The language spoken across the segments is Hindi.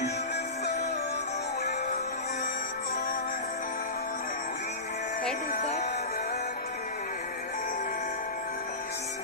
हेड ऊपर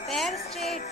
पैर स्ट्रेट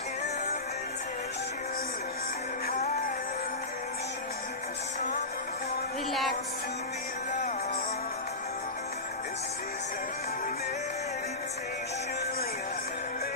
रिलैक्स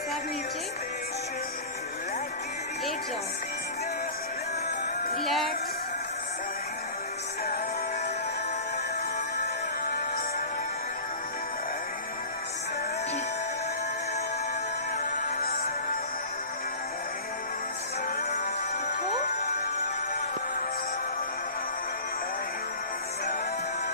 सब नीचे. जाओ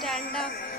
Stand up.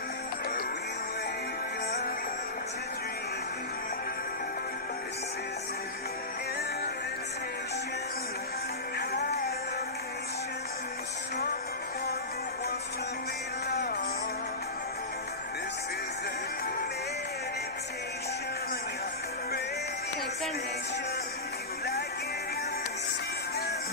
Second leg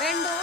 bend हो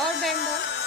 और हो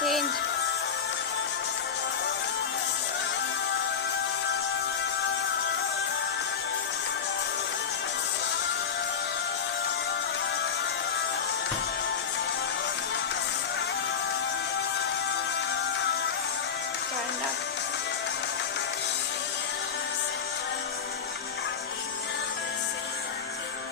change